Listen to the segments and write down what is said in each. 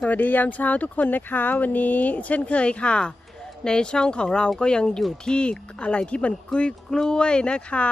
สวัสดียามเช้าทุกคนนะคะ วันนี้เช่นเคยค่ะ ในช่องของเราก็ยังอยู่ที่อะไรที่มันกล้วยกล้วยๆนะคะ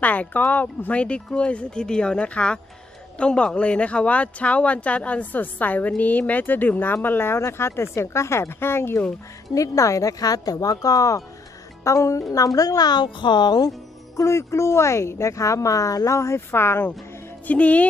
แต่ก็ไม่ได้กล้วยซะทีเดียวนะคะ ต้องบอกเลยนะคะว่าเช้าวันจันทร์อันสดใสวันนี้แม้จะดื่มน้ำมาแล้วนะคะ แต่เสียงก็แหบแห้งอยู่นิดหน่อยนะคะ แต่ว่าก็ต้องนำเรื่องราวของกล้วยกล้วยๆนะคะ มาเล่าให้ฟัง ทีนี้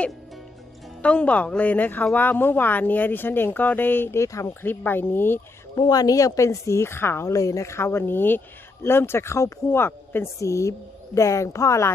ต้องบอกเลยนะคะว่าเมื่อวานนี้ดิฉันเองก็ได้ได้ทำคลิปใบนี้ เมื่อวานนี้ยังเป็นสีขาวเลยนะคะ วันนี้เริ่มจะเข้าพวกเป็นสีแดงเพราะอะไร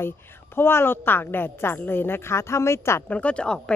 เพราะว่าเราตากแดดจัดเลยนะคะ ถ้าไม่จัดมันก็จะออกไป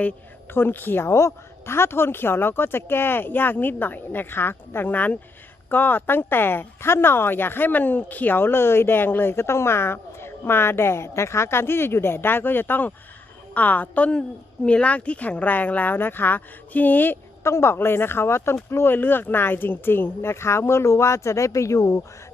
โทนเขียว ถ้าโทนเขียวเราก็จะแก้ยากนิดหน่อยนะคะ ดังนั้นก็ตั้งแต่ถ้าหน่ออยากให้มันเขียวเลยแดงเลยก็ต้องมามาแดดนะคะ การที่จะอยู่แดดได้ก็จะต้อง ต้นมีรากที่แข็งแรงแล้วนะคะ ทีนี้ต้องบอกเลยนะคะว่าต้นกล้วยเลือกนายจริง ๆนะคะ เมื่อรู้ว่าจะได้ไปอยู่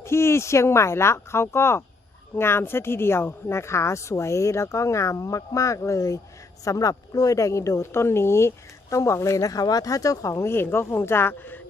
ที่เชียงใหม่แล้วเขาก็งามซะทีเดียวนะคะ สวยแล้วก็งามมาก ๆเลยสำหรับกล้วยแดงอินโดต้นนี้ ต้องบอกเลยนะคะว่าถ้าเจ้าของเห็นก็คงจะ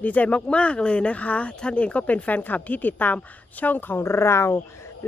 ดีใจมากๆเลยนะคะ ท่านเองก็เป็นแฟนคลับที่ติดตามช่องของเรา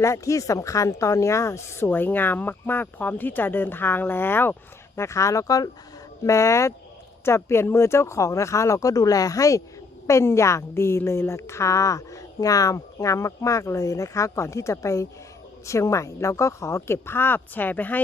และที่สำคัญตอนนี้สวยงามมาก ๆ พร้อมที่จะเดินทางแล้วนะคะ แล้วก็แม้จะเปลี่ยนมือเจ้าของนะคะ เราก็ดูแลให้เป็นอย่างดีเลยล่ะค่ะงามงามมาก ๆเลยนะคะ ก่อนที่จะไปเชียงใหม่ เราก็ขอเก็บภาพแชร์ไปให้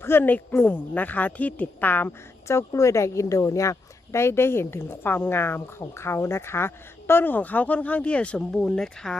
เพื่อนๆในกลุ่มนะคะ ที่ติดตามเจ้ากล้วยแดงอินโดเนี่ยได้ได้เห็นถึงความงามของเขานะคะ ต้นของเขาค่อนข้างที่จะสมบูรณ์นะคะ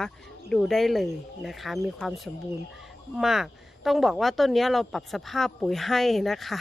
ดูได้เลยนะคะ มีความสมบูรณ์มาก ต้องบอกว่าต้นนี้เราปรับสภาพปุ๋ยให้นะคะ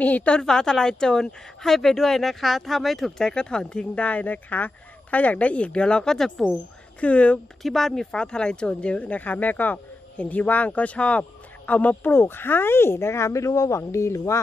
มีต้นฟ้าทลายโจรให้ไปด้วยนะคะ ถ้าไม่ถูกใจก็ถอนทิ้งได้นะคะ ถ้าอยากได้อีกเดี๋ยวเราก็จะปลูก คือที่บ้านมีฟ้าทลายโจรเยอะนะคะ แม่ก็เห็นที่ว่างก็ชอบ เอามาปลูกให้นะคะ ไม่รู้ว่าหวังดีหรือว่า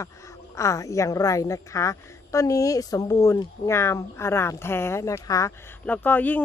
อ่าอย่างไรนะคะ ต้นนี้สมบูรณ์งามอารามแท้นะคะ แล้วก็ยิ่ง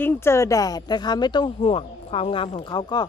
ยิ่งเจอแดดนะคะ ไม่ต้องห่วงความงามของเขาก็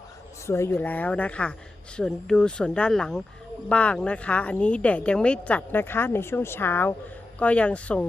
สวยอยู่แล้วนะคะ ส่วนดูส่วนด้านหลังบ้างนะคะ อันนี้แดดยังไม่จัดนะคะในช่วงเช้าก็ยังส่ง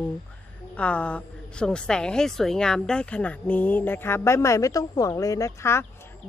ส่งแสงให้สวยงามได้ขนาดนี้นะคะ ใบใหม่ไม่ต้องห่วงเลยนะคะ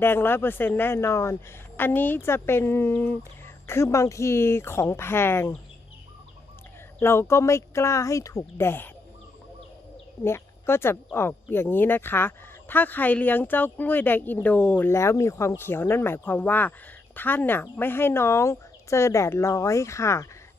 แดงร้อยเปอร์เซ็นต์แน่นอน อันนี้จะเป็นคือบางทีของแพง เราก็ไม่กล้าให้ถูกแดด เนี่ยก็จะออกอย่างนี้นะคะ ถ้าใครเลี้ยงเจ้ากล้วยแดงอินโดแล้วมีความเขียวนั่นหมายความว่า ท่านน่ะไม่ให้น้องเจอแดดร้อยค่ะ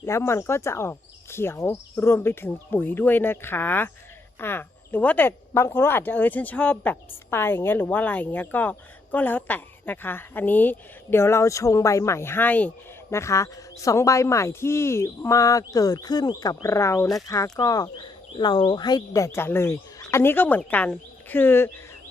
แล้วมันก็จะออกเขียวรวมไปถึงปุ๋ยด้วยนะคะอ่าหรือว่าแต่บางคนอาจจะเออฉันชอบแบบสไตล์อย่างเงี้ยหรือว่าอะไรอย่างเงี้ยก็ ก็แล้วแต่นะคะ อันนี้เดี๋ยวเราชงใบใหม่ให้นะคะสองใบใหม่ที่มาเกิดขึ้นกับเรานะคะ ก็เราให้แดดจัดเลย อันนี้ก็เหมือนกันคือ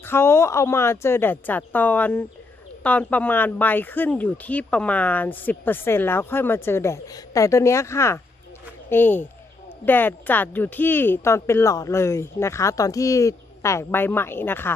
เขาเอามาเจอแดดจัดตอนตอนประมาณใบขึ้นอยู่ที่ประมาณ 10%แล้วค่อยมาเจอแดด แต่ตัวเนี้ยค่ะ นี่แดดจัดอยู่ที่ตอนเป็นหลอดเลยนะคะ ตอนที่แตกใบใหม่นะคะ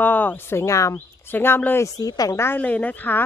ก็สวยงาม สวยงามเลยสีแต่งได้เลยนะคะ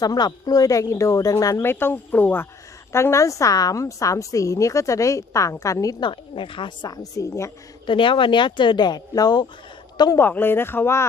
สำหรับกล้วยแดงอินโดดังนั้นไม่ต้องกลัว ดังนั้น 3 3 สีนี้ก็จะได้ต่างกันนิดหน่อยนะคะ3สีเนี้ยตัวเนี้ยวันเนี้ยเจอแดดแล้วต้องบอกเลยนะคะว่า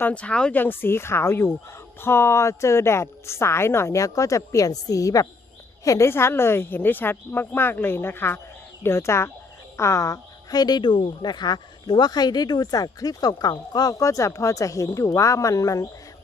ตอนเช้ายังสีขาวอยู่ พอเจอแดดสายหน่อยเนี้ยก็จะเปลี่ยนสีแบบเห็นได้ชัดเลยเห็นได้ชัดมาก ๆเลยนะคะ เดี๋ยวจะอ่า ให้ได้ดูนะคะ หรือว่าใครได้ดูจากคลิปเก่าๆก็ก็จะพอจะเห็นอยู่ว่ามันมัน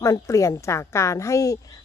มันเปลี่ยนจากการให้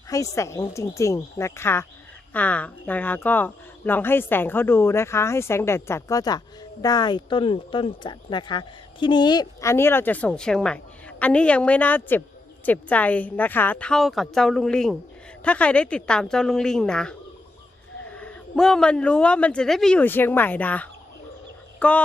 ให้แสงจริงๆนะคะอ่านะคะก็ลองให้แสงเขาดูนะคะ ให้แสงแดดจัดก็จะได้ต้นต้นจัดนะคะ ทีนี้อันนี้เราจะส่งเชียงใหม่ อันนี้ยังไม่น่าเจ็บเจ็บใจนะคะ เท่ากับเจ้าลุงลิงถ้าใครได้ติดตามเจ้าลุงลิงนะ เมื่อมันรู้ว่ามันจะได้ไปอยู่เชียงใหม่นะ ก็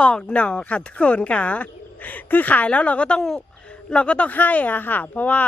ออกหน่อค่ะทุกคนค่ะ คือขายแล้วเราก็ต้องเราก็ต้องให้อะค่ะ เพราะว่า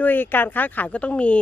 ด้วยการค้าขายก็ต้องมี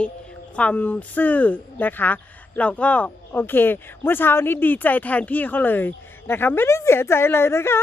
ความซื่อนะคะ เราก็โอเค เมื่อเช้านี้ดีใจแทนพี่เขาเลยนะคะ ไม่ได้เสียใจเลยนะคะ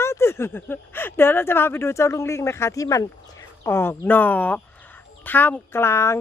เดี๋ยวเราจะพาไปดูเจ้าลุงลิงนะคะ ที่มันออกหนอท่ามกลาง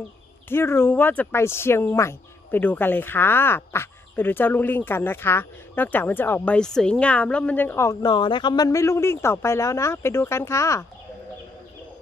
ที่รู้ว่าจะไปเชียงใหม่ไปดูกันเลยค่ะไปไป ดูเจ้าลุงลิงกันนะคะ นอกจากมันจะออกใบสวยงามแล้วมันยังออกหน่อนะคะ มันไม่ลุงลิงต่อไปแล้วนะ ไปดูกันค่ะ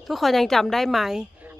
ทุกคนยังจำได้ไหม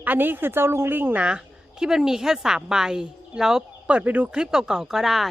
อันนี้คือเจ้าลุงลิงนะ ที่มันมีแค่สามใบ แล้วเปิดไปดูคลิปเก่าๆก็ได้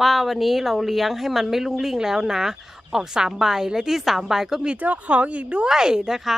ว่าวันนี้เราเลี้ยงให้มันไม่ลุ่งลิ่งแล้วนะ ออกสามใบและที่สามใบก็มีเจ้าของอีกด้วยนะคะ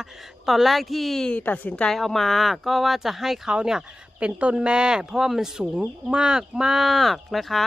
ตอนแรกที่ตัดสินใจเอามา ก็ว่าจะให้เขาเนี่ยเป็นต้นแม่ เพราะว่ามันสูงมากมากๆนะคะ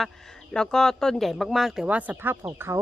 แล้วก็ต้นใหญ่มากๆ แต่ว่าสภาพของเขา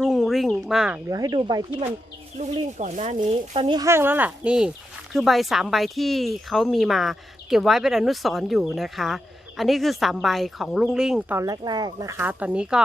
รุ่งริ่งมาก เดี๋ยวให้ดูใบที่มันรุ่งริ่งก่อนหน้านี้ ตอนนี้แห้งแล้วแหละนี่ คือใบสามใบที่เขามีมา เก็บไว้เป็นอนุสรณ์อยู่นะคะ อันนี้คือสามใบของลุงลิ่งตอนแรก ๆนะคะ ตอนนี้ก็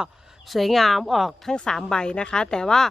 สวยงามออกทั้งสามใบนะคะ แต่ว่า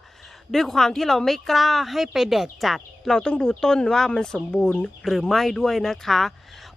ด้วยความที่เราไม่กล้าให้ไปแดดจัด เราต้องดูต้นว่ามันสมบูรณ์หรือไม่ด้วยนะคะ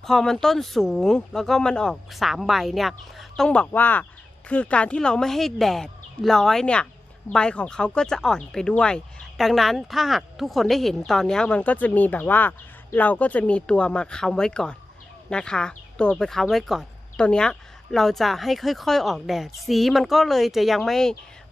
พอมันต้นสูงแล้วก็มันออกสามใบเนี่ย ต้องบอกว่า คือการที่เราไม่ให้แดดร้อยเนี่ยใบของเขาก็จะอ่อนไปด้วย ดังนั้นถ้าหากทุกคนได้เห็นตอนนี้มันก็จะมีแบบว่า เราก็จะมีตัวมาค้ำไว้ก่อนนะคะ ตัวไปค้ำไว้ก่อน ตัวเนี้ยเราจะให้ค่อยๆออกแดด สีมันก็เลยจะยังไม่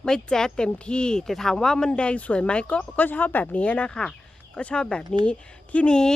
ไม่แจ๊ดเต็มที่ แต่ถามว่ามันแดงสวยไหมก็ก็ชอบแบบนี้นะคะ ก็ชอบแบบนี้ ที่นี้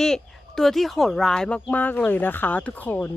ตัวที่โหดร้ายมากๆเลยนะคะ ทุกคน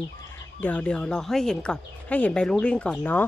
เดี๋ยวเดี๋ยวเราให้เห็นก่อน ให้เห็นใบลุงลิ่งก่อนเนาะ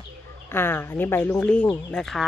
อ่าอันนี้ใบลุงลิ่งนะคะ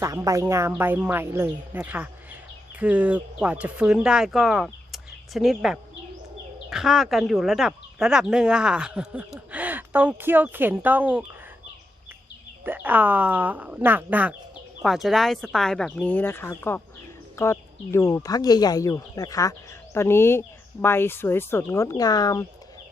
สามใบงามใบใหม่เลยนะคะ คือกว่าจะฟื้นได้ก็ชนิดแบบฆ่ากันอยู่ระดับระดับหนึ่งอะค่ะ ต้องเคี่ยวเข็นต้องอ่อหนักหนักกว่าจะได้สไตล์แบบนี้นะคะ ก็ก็อยู่พักใหญ่ ๆ อยู่นะคะ ตอนนี้ใบสวยสดงดงาม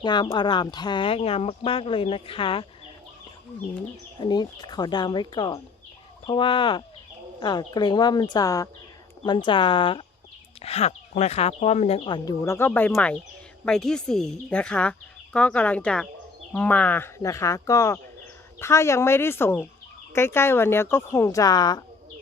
งามอารามแท้งามมาก ๆเลยนะคะ อันนี้อันนี้ขอดามไว้ก่อน เพราะว่าเกรงว่ามันจะมันจะหักนะคะ เพราะว่ามันยังอ่อนอยู่แล้วก็ใบใหม่ใบที่สี่นะคะ ก็กำลังจะมานะคะ ก็ถ้ายังไม่ได้ส่งใกล้ ๆ วันนี้ก็คงจะ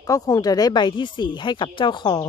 ก็คงจะได้ใบที่สี่ให้กับเจ้าของ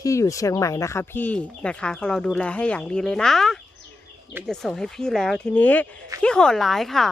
ที่อยู่เชียงใหม่นะคะพี่นะคะเราดูแลให้อย่างดีเลยนะ เดี๋ยวจะส่งให้พี่แล้วทีนี้ที่โหดร้ายค่ะ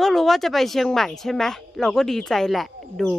มื่อรู้ว่าจะไปเชียงใหม่ใช่ไหมเราก็ดีใจแหละดู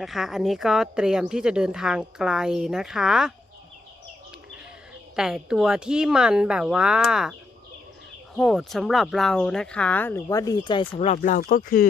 นะคะ อันนี้ก็เตรียมที่จะเดินทางไกลนะคะ แต่ตัวที่มันแบบว่า โหดสำหรับเรานะคะ หรือว่าดีใจสำหรับเราก็คือ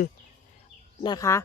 นะคะ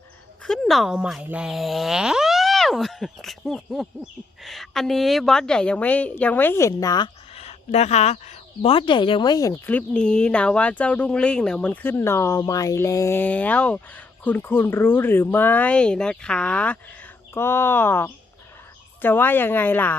ขึ้นหน่อใหม่แล้วอันนี้บอสใหญ่ยังไม่ยังไม่เห็นนะนะคะ บอสใหญ่ยังไม่เห็นคลิปนี้นะว่าเจ้ารุ่งลิ่งเนี่ยมันขึ้นหน่อใหม่แล้ว คุณคุณรู้หรือไม่นะคะ ก็จะว่ายังไงล่ะ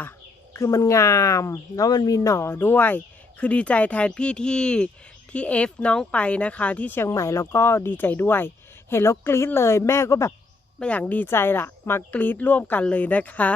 คือมันงาม แล้วมันมีหน่อด้วย คือดีใจแทนพี่ที่ที่เอฟน้องไปนะคะ ที่เชียงใหม่แล้วก็ดีใจด้วย เห็นแล้วกรี๊ดเลยแม่ก็แบบมาอย่างดีใจล่ะ มากรี๊ดร่วมกันเลยนะคะ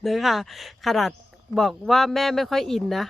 เนื้อค่ะขนาดบอกว่าแม่ไม่ค่อยอินนะ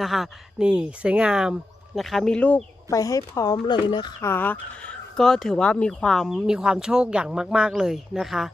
นะคะ นี่สวยงามนะคะ มีลูกไปให้พร้อมเลยนะคะ ก็ถือว่ามีความมีความโชคอย่างมาก ๆเลยนะคะ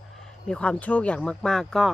มีความโชคอย่างมาก ๆ ก็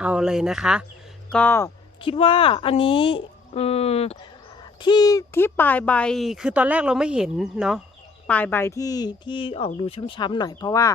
เอาเลยนะคะ ก็คิดว่าอันนี้ที่ที่ปลายใบคือตอนแรกเราไม่เห็นเนาะปลายใบที่ที่ออกดูช้ำๆหน่อย เพราะว่า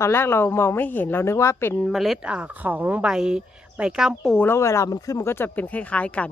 ตอนแรกเรามองไม่เห็นเรานึกว่าเป็นเมล็ดอของใบ ใบก้ามปูแล้วเวลามันขึ้นมันก็จะเป็นคล้ายๆกัน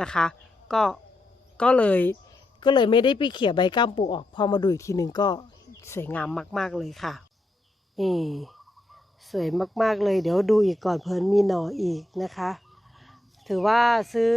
นะคะ ก็ก็เลยก็เลยไม่ได้ไปเขี่ยใบก้ามปูออก พอมาดูอีกทีหนึ่งก็สวยงามมาก ๆเลยค่ะนี่สวยมากๆเลย เดี๋ยวดูอีกก่อนเพลินมีหน่ออีกนะคะ ถือว่าซื้อ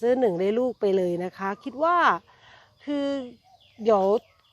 ซื้อหนึ่งได้ลูกไปเลยนะคะ คิดว่าคือเดี๋ยว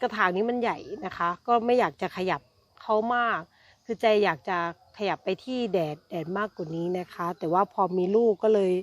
กระถางนี้มันใหญ่นะคะ ก็ไม่อยากจะขยับเขามาก คือใจอยากจะ ขยับไปที่แดดแดดมากกว่านี้นะคะ แต่ว่าพอมีลูกก็เลย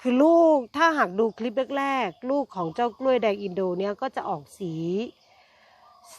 คือลูกถ้าหากดูคลิปแรกๆ ลูกของเจ้ากล้วยแดงอินโดเนี่ยก็จะออกสี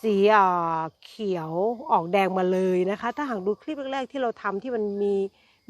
สีอ่าเขียวออกแดงมาเลยนะคะ ถ้าหากดูคลิปแรกๆที่เราทำที่มันมี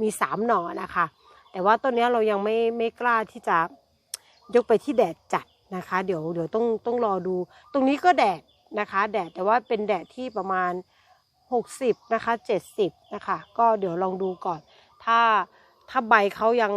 มีสามหน่อนะคะ แต่ว่าต้นนี้เรายังไม่ไม่กล้าที่จะยกไปที่แดดจัดนะคะ เดี๋ยวเดี๋ยวต้องต้องรอดู ตรงนี้ก็แดดนะคะ แดดแต่ว่าเป็นแดดที่ประมาณ 60นะคะ70นะคะก็เดี๋ยวลองดูก่อน ถ้าถ้าใบเขายัง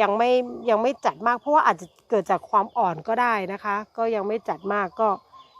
ยังไม่ยังไม่จัดมาก เพราะว่าอาจจะเกิดจากความอ่อนก็ได้นะคะ ก็ยังไม่จัดมากก็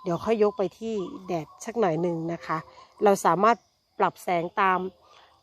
เดี๋ยวค่อยยกไปที่แดดสักหน่อยหนึ่งนะคะ เราสามารถปรับแสงตาม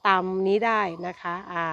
ตามนี้ได้นะคะอ่า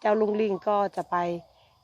เจ้าลุงลิงก็จะไป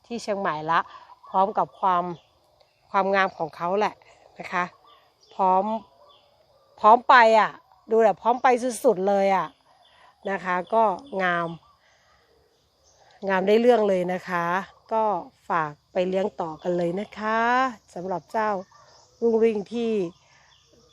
ที่เชียงใหม่ละ พร้อมกับความความงามของเขาแหละนะคะ พร้อมพร้อมไปอะ ดูแบบพร้อมไปสุดๆเลยอะนะคะ ก็งาม งามได้เรื่องเลยนะคะ ก็ฝากไปเลี้ยงต่อกันเลยนะคะสำหรับเจ้าลุงลิงที่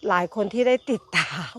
หลายคนที่ได้ติดตาม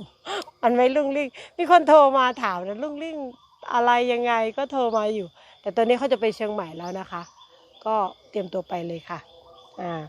มันไม่ลุงลิงมีคนโทรมาถามนะลุงลิงอะไรยังไงก็โทรมาอยู่ แต่ตอนนี้เขาจะไปเชียงใหม่แล้วนะคะ ก็เตรียมตัวไปเลยค่ะอ่า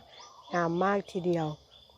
งามมากทีเดียว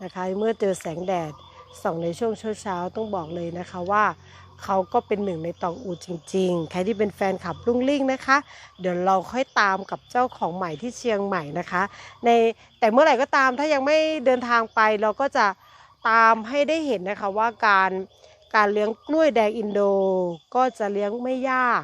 นะคะ เมื่อเจอแสงแดด ส่องในช่วงเช้าๆต้องบอกเลยนะคะว่าเขาก็เป็นหนึ่งในตองอูจริง ๆ ใครที่เป็นแฟนคลับลุ่งลิ่งนะคะ เดี๋ยวเราค่อยตามกับเจ้าของใหม่ที่เชียงใหม่นะคะ ในแต่เมื่อไหร่ก็ตามถ้ายังไม่เดินทางไปเราก็จะตามให้ได้เห็นนะคะว่าการการเลี้ยงกล้วยแดงอินโดก็จะเลี้ยงไม่ยาก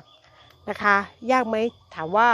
นะคะ ยากไหมถามว่า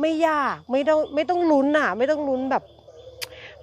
ไม่ยากไม่ต้องไม่ต้องลุ้นอะ ไม่ต้องลุ้นแบบ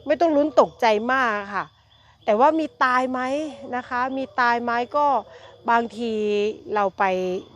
ไม่ต้องลุ้นตกใจมากค่ะ แต่ว่ามีตายไหมนะคะ มีตายไหมก็บางทีเราไป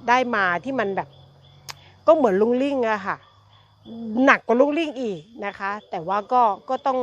ได้มาที่มันแบบ ก็เหมือนลุงลิงอะค่ะ หนักกว่าลุงลิงอีกนะคะ แต่ว่าก็ก็ต้อง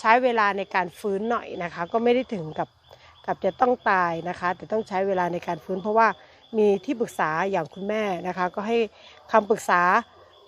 ใช้เวลาในการฟื้นหน่อยนะคะ ก็ไม่ได้ถึงกับกับจะต้องตายนะคะ แต่ต้องใช้เวลาในการฟื้น เพราะว่ามีที่ปรึกษาอย่างคุณแม่นะคะ ก็ให้คำปรึกษา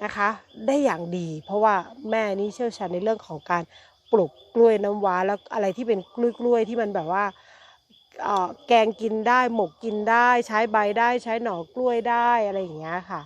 นะคะ ได้อย่างดี เพราะว่าแม่นี่เชี่ยวชาญในเรื่องของการ ปลูกกล้วยน้ำว้าแล้วอะไรที่เป็นกล้วยกล้วยที่มันแบบว่าแกงกินได้หมกกินได้ ใช้ใบได้ใช้หน่อกล้วยได้อะไรอย่างเงี้ยค่ะ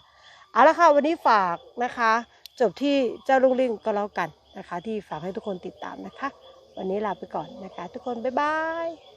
เอาละค่ะวันนี้ฝากนะคะ จบที่เจ้าลุงลิงก็แล้วกันนะคะ ที่ฝากให้ทุกคนติดตามนะคะ วันนี้ลาไปก่อนนะคะ ทุกคนบ๊ายบาย